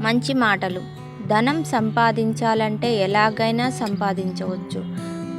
మంచి మాటలు. ధనం సంపాదించాలంటే ఎలాగైనా సంపాదించవచ్చు.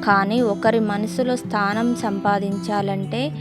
కానీ ఒకరి మనసులో స్థానం సంపాదించాలంటే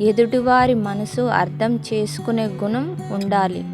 ఎదుటివారి మనసు అర్థం చేసుకునే గుణం ఉండాలి.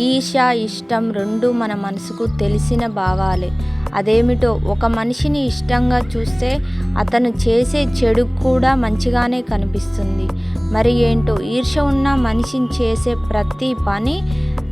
ఈష ఇష్టం రెండు మన మనసుకు తెలిసిన భావాలే. అదేమిటో ఒక మనిషిని ఇష్టంగా చూస్తే అతను చేసే చెడు కూడా మంచిగానే కనిపిస్తుంది. మరి ఏంటో ఈర్ష ఉన్న మనిషిని చేసే ప్రతి పని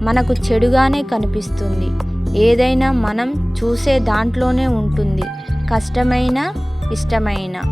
మనకు చెడుగానే కనిపిస్తుంది. ఏదైనా మనం చూసే దాంట్లోనే ఉంటుంది. కష్టమైన ఇష్టమైన.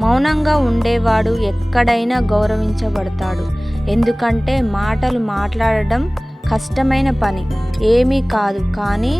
మౌనంగా ఉండేవాడు ఎక్కడైనా గౌరవించబడతాడు. ఎందుకంటే మాటలు మాట్లాడడం కష్టమైన పని. ఏమీ కాదు. కానీ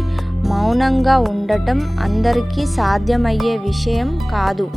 మౌనంగా ఉండటం అందరికీ సాధ్యమయ్యే విషయం కాదు.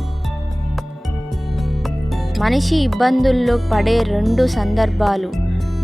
మనిషి ఇబ్బందుల్లో పడే రెండు సందర్భాలు.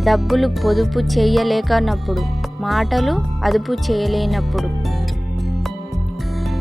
డబ్బులు పొదుపు చేయలేకనప్పుడు మాటలు అదుపు చేయలేనప్పుడు.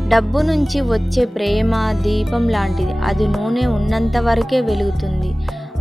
డబ్బు నుంచి వచ్చే ప్రేమ దీపం లాంటిది అది నూనె ఉన్నంత వరకే వెలుగుతుంది.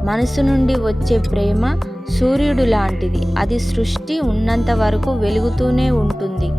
మనసు నుండి వచ్చే ప్రేమ సూర్యుడు లాంటిది అది సృష్టి ఉన్నంత వరకు వెలుగుతూనే ఉంటుంది.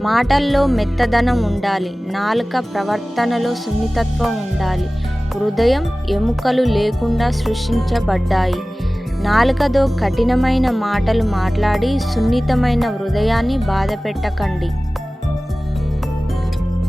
మాటల్లో మెత్తదనం ఉండాలి నాలుక ప్రవర్తనలో సున్నితత్వం ఉండాలి హృదయం ఎముకలు లేకుండా సృష్టించబడ్డాయి. నాలుకతో కఠినమైన మాటలు మాట్లాడి సున్నితమైన హృదయాన్ని బాధపెట్టకండి.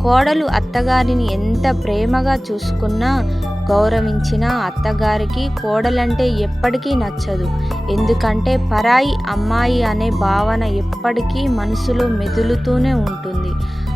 కోడలు అత్తగారిని ఎంత ప్రేమగా చూసుకున్నా గౌరవించిన అత్తగారికి కోడలంటే ఎప్పటికీ నచ్చదు. ఎందుకంటే పరాయి అమ్మాయి అనే భావన ఎప్పటికీ మనసులో మెదులుతూనే ఉంటుంది.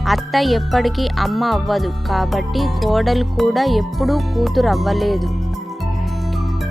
అత్త ఎప్పటికీ అమ్మ అవ్వదు. కాబట్టి కోడలు కూడా ఎప్పుడూ కూతురు అవ్వలేదు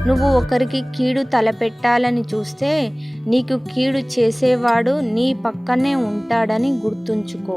నువ్వు ఒకరికి కీడు తలపెట్టాలని చూస్తే నీకు కీడు చేసేవాడు నీ పక్కనే ఉంటాడని గుర్తుంచుకో.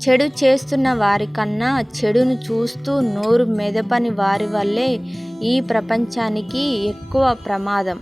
చెడు చేస్తున్న వారికన్నా చెడును చూస్తూ నోరు మెదపని వారి వల్లే ఈ ప్రపంచానికి ఎక్కువ ప్రమాదం.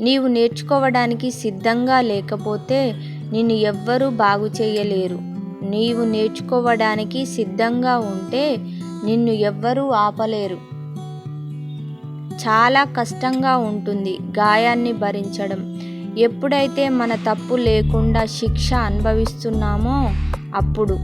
నీవు నేర్చుకోవడానికి సిద్ధంగా లేకపోతే నిన్ను ఎవ్వరూ బాగు చేయలేరు. నీవు నేర్చుకోవడానికి సిద్ధంగా ఉంటే నిన్ను ఎవ్వరూ ఆపలేరు. చాలా కష్టంగా ఉంటుంది గాయాన్ని భరించడం. ఎప్పుడైతే మన తప్పు లేకుండా శిక్ష అనుభవిస్తున్నామో అప్పుడు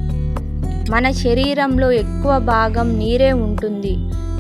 మన శరీరంలో ఎక్కువ భాగం నీరే ఉంటుంది.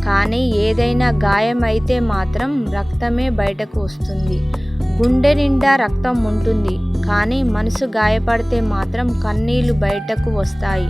కానీ ఏదైనా గాయం అయితే మాత్రం రక్తమే బయటకు వస్తుంది. గుండె నిండా రక్తం ఉంటుంది. కానీ మనసు గాయపడితే మాత్రం కన్నీళ్ళు బయటకు వస్తాయి.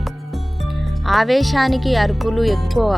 ఆవేశానికి అరుపులు ఎక్కువ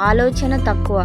ఆలోచన తక్కువ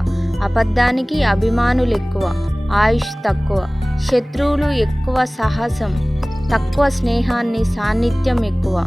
అబద్ధానికి అభిమానులు ఎక్కువ ఆయుష్ తక్కువ. శత్రువులు ఎక్కువ సాహసం. తక్కువ స్నేహాన్ని సాన్నిధ్యం ఎక్కువ.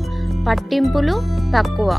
పట్టింపులు తక్కువ.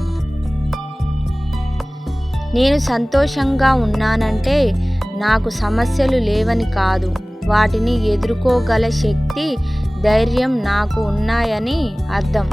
నేను సంతోషంగా ఉన్నానంటే నాకు సమస్యలు లేవని కాదు. వాటిని ఎదుర్కోగల శక్తి ధైర్యం నాకు ఉన్నాయని అర్థం.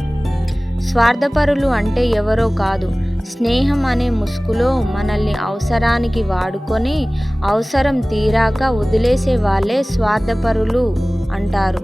స్వార్థపరులు అంటే ఎవరో కాదు. స్నేహం అనే ముసుగులో మనల్ని అవసరానికి వాడుకొని అవసరం తీరాక వదిలేసే వాళ్ళే స్వార్థపరులు అంటారు.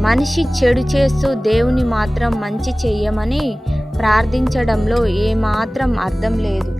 మనిషి చెడు చేస్తూ దేవుని మాత్రం మంచి చెయ్యమని ప్రార్థించడంలో ఏమాత్రం అర్థం లేదు.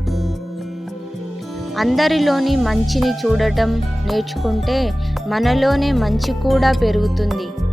అందరిలోని మంచిని చూడటం నేర్చుకుంటే మనలోనే మంచి కూడా పెరుగుతుంది.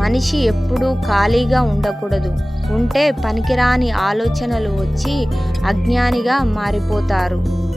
మనిషి ఎప్పుడూ ఖాళీగా ఉండకూడదు. ఉంటే పనికిరాని ఆలోచనలు వచ్చి అజ్ఞానిగా మారిపోతారు.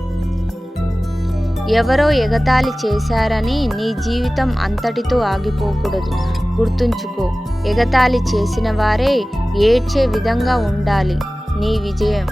ఎవరో ఎగతాళి చేశారని నీ జీవితం అంతటితో ఆగిపోకూడదు. గుర్తుంచుకో ఎగతాళి చేసిన వారే ఏడ్చే విధంగా ఉండాలి. నీ విజయం.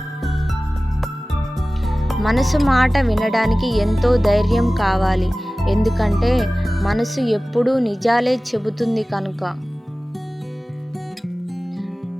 మనసు మాట వినడానికి ఎంతో ధైర్యం కావాలి. ఎందుకంటే మనసు ఎప్పుడూ నిజాలే చెబుతుంది కనుక.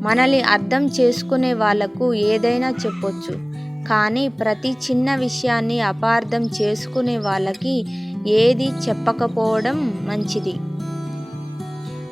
మనల్ని అర్థం చేసుకునే వాళ్ళకు ఏదైనా చెప్పొచ్చు. కానీ ప్రతి చిన్న విషయాన్ని అపార్థం చేసుకునే వాళ్ళకి ఏది చెప్పకపోవడం మంచిది.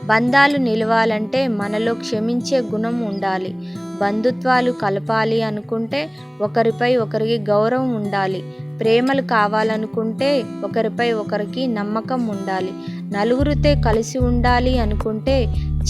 బంధాలు నిలవాలంటే మనలో క్షమించే గుణం ఉండాలి. బంధుత్వాలు కలపాలి అనుకుంటే ఒకరిపై ఒకరికి గౌరవం ఉండాలి. ప్రేమలు కావాలనుకుంటే ఒకరిపై ఒకరికి నమ్మకం ఉండాలి. నలుగురితో కలిసి ఉండాలి అనుకుంటే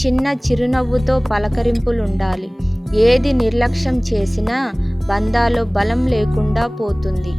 చిన్న చిరునవ్వుతో పలకరింపులు ఉండాలి ఏది నిర్లక్ష్యం చేసినా బంధాలో బలం లేకుండా పోతుంది.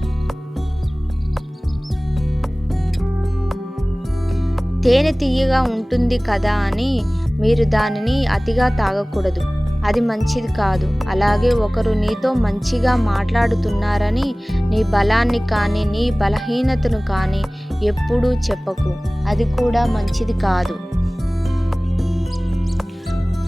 తేనె తీయగా ఉంటుంది కదా అని మీరు దానిని అతిగా తాగకూడదు. అది మంచిది కాదు. అలాగే ఒకరు నీతో మంచిగా మాట్లాడుతున్నారని నీ బలాన్ని కానీ నీ బలహీనతను కానీ ఎప్పుడూ చెప్పకు. అది కూడా మంచిది కాదు.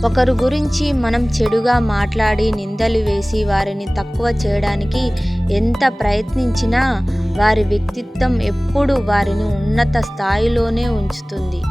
ఒకరు గురించి మనం చెడుగా మాట్లాడి నిందలు వేసి వారిని తక్కువ చేయడానికి ఎంత ప్రయత్నించినా వారి వ్యక్తిత్వం ఎప్పుడు వారిని ఉన్నత స్థాయిలోనే ఉంచుతుంది.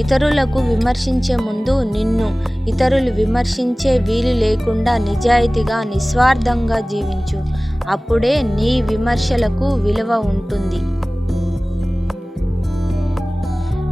ఇతరులకు విమర్శించే ముందు నిన్ను ఇతరులు విమర్శించే వీలు లేకుండా నిజాయితీగా నిస్వార్థంగా జీవించు. అప్పుడే నీ విమర్శలకు విలువ ఉంటుంది.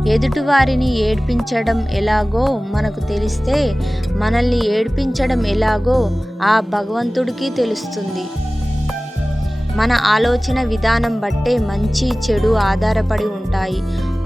ఎదుటివారిని ఏడ్పించడం ఎలాగో మనకు తెలిస్తే మనల్ని ఏడ్పించడం ఎలాగో ఆ భగవంతుడికి తెలుస్తుంది. మన ఆలోచన విధానం బట్టే మంచి చెడు ఆధారపడి ఉంటాయి.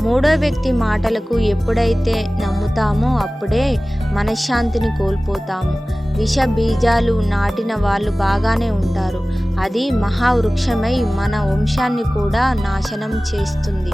మూడో వ్యక్తి మాటలకు ఎప్పుడైతే నమ్ముతామో అప్పుడే మనశ్శాంతిని కోల్పోతాము. విష బీజాలు నాటిన వాళ్ళు బాగానే ఉంటారు. అది మహావృక్షమై మన వంశాన్ని కూడా నాశనం చేస్తుంది.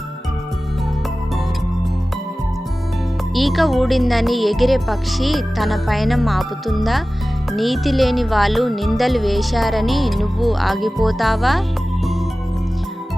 ఈక ఊడిందని ఎగిరే పక్షి తన పైన ఆపుతుందా నీతి లేని వాళ్ళు నిందలు వేశారని నువ్వు ఆగిపోతావా?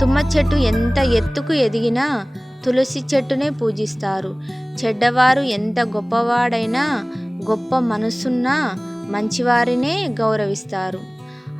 తుమ్మ చెట్టు ఎంత ఎత్తుకు ఎదిగినా తులసి చెట్టునే పూజిస్తారు. చెడ్డవారు ఎంత గొప్పవాడైనా గొప్ప మనసున్న మంచివారినే గౌరవిస్తారు.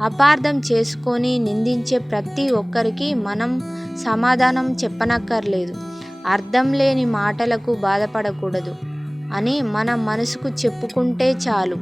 అపార్థం చేసుకొని నిందించే ప్రతి ఒక్కరికి మనం సమాధానం చెప్పనక్కర్లేదు. అర్థం లేని మాటలకు బాధపడకూడదు అని మన మనసుకు చెప్పుకుంటే చాలు.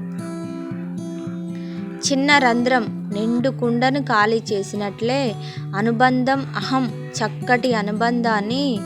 చిన్న రంధ్రం నిండు కుండను ఖాళీ చేసినట్లే అనుబంధం అహం చక్కటి అనుబంధాన్ని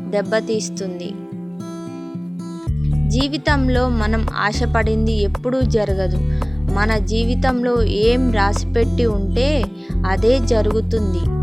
దెబ్బతీస్తుంది. జీవితంలో మనం ఆశపడింది ఎప్పుడూ జరగదు. మన జీవితంలో ఏం రాసిపెట్టి ఉంటే అదే జరుగుతుంది.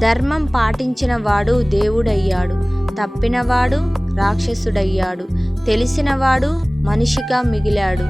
ధర్మం పాటించిన వాడు దేవుడయ్యాడు. తప్పినవాడు రాక్షసుడయ్యాడు. తెలిసినవాడు మనిషిగా మిగిలాడు.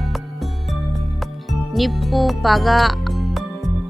నిప్పు పగ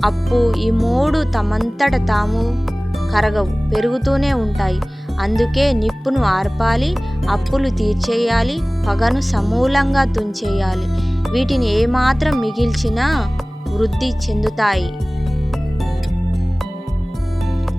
అప్పు ఈ మూడు తమంతట తాము కరగవు పెరుగుతూనే ఉంటాయి. అందుకే నిప్పును ఆర్పాలి అప్పులు తీర్చేయాలి పగను సమూలంగా తుంచేయాలి. వీటిని ఏమాత్రం మిగిల్చినా వృద్ధి చెందుతాయి.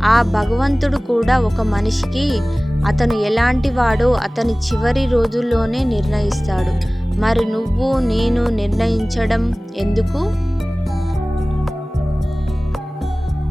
ఆ భగవంతుడు కూడా ఒక మనిషికి అతను ఎలాంటి వాడో అతని చివరి రోజుల్లోనే నిర్ణయిస్తాడు. మరి నువ్వు నేను నిర్ణయించడం ఎందుకు?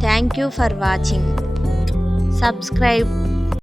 Thank you for watching subscribe